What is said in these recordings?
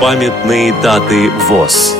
Памятные даты ВОЗ.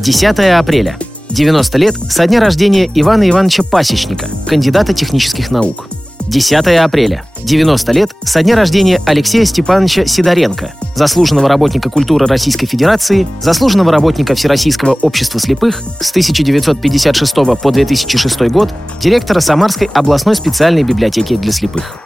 10 апреля. 90 лет со дня рождения Ивана Ивановича Пасечника, кандидата технических наук. 10 апреля. 90 лет со дня рождения Алексея Степановича Сидоренко, заслуженного работника культуры Российской Федерации, заслуженного работника Всероссийского общества слепых с 1956 по 2006 год, директора Самарской областной специальной библиотеки для слепых.